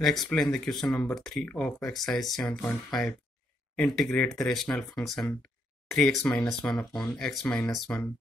explain the question number 3 of exercise 7.5. Integrate the rational function 3x minus 1 upon x minus 1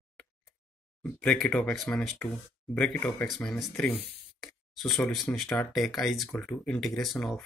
bracket of x minus 2 bracket of x minus 3. So solution start take i is equal to integration of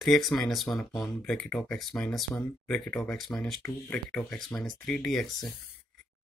3x minus 1 upon bracket of x minus 1 bracket of x minus 2 bracket of x minus 3 dx.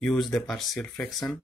Use the partial fraction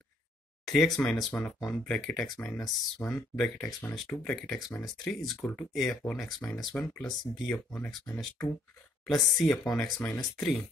3x minus 1 upon bracket x minus 1 bracket x minus 2 bracket x minus 3 is equal to a upon x minus 1 plus b upon x minus 2 plus c upon x minus 3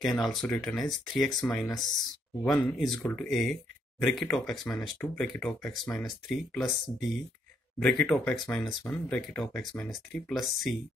can also written as 3x minus 1 is equal to a bracket of x minus 2 bracket of x minus 3 plus b bracket of x minus 1 bracket of x minus 3 plus c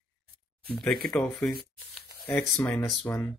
bracket of x minus 1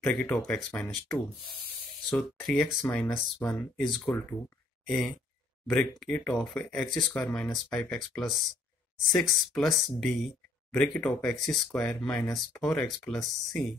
bracket of x minus 2 so 3x minus 1 is equal to a bracket of x square minus 5x plus 6 plus b bracket of x square minus 4x plus c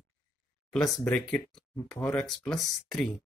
plus bracket 4x plus 3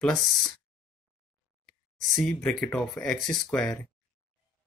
plus c bracket of x square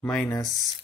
minus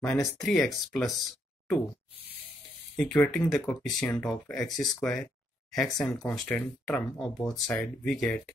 minus 3x plus 2 equating the coefficient of x square x and constant term of both sides we get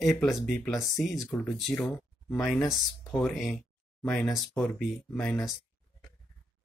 a plus b plus c is equal to 0 minus 4a minus 4b minus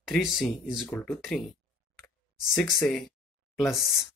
3c is equal to 3 6a plus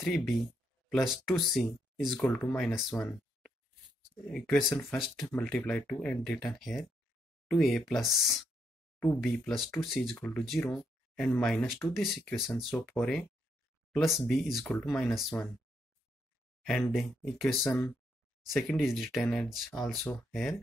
3b plus 2c is equal to minus 1 equation first multiply 2 and written here. 2a plus 2b plus 2c is equal to 0 and minus 2 this equation. So 4a plus b is equal to minus 1 and equation second is written as also here.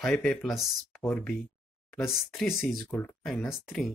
5a plus 4b plus 3c is equal to minus 3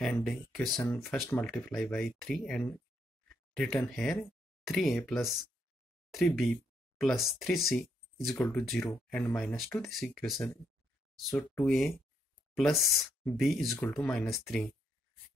and equation first multiply by 3 and written here 3a plus 3b plus 3c is equal to 0 and minus 2 this equation. So 2a plus b is equal to minus 3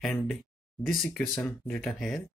and this equation written here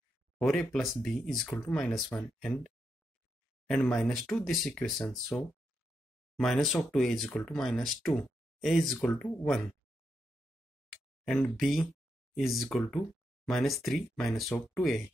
4a plus b is equal to minus 1 and and minus 2 this equation. So minus of 2a is equal to minus 2 a is equal to 1 and b is equal to minus 3 minus of 2a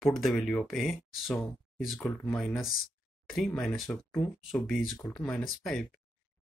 put the value of a. So is equal to minus 3 minus of 2 so b is equal to minus 5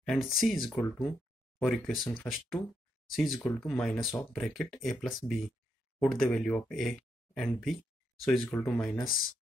and c is equal to for equation first 2 c is equal to minus of bracket a plus b put the value of a and b so is equal to minus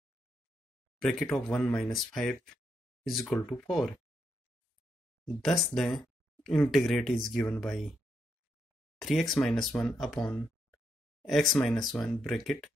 bracket of 1 minus 5 is equal to 4 thus the integrate is given by 3x minus 1 upon x minus 1 bracket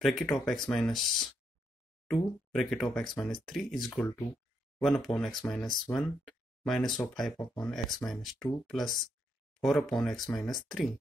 bracket of x minus 2 bracket of x minus 3 is equal to 1 upon x minus 1 minus of 5 upon x minus 2 plus 4 upon x minus 3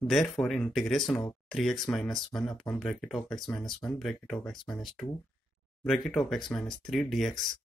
Therefore, integration of 3x minus 1 upon bracket of x minus 1 bracket of x minus 2 bracket of x minus 3 dx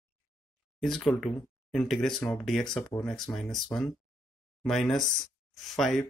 is equal to integration of dx upon x minus 1 minus 5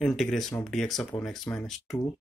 integration of dx upon x minus 2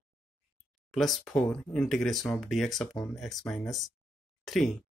plus 4 integration of dx upon x minus 3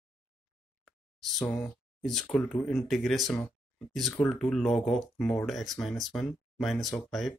so is equal to integration of is equal to log of mod x minus 1 minus of 5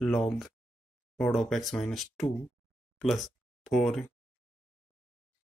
log mod of x minus 2 plus 4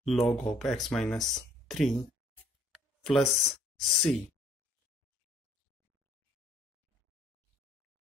log of x minus 3 plus c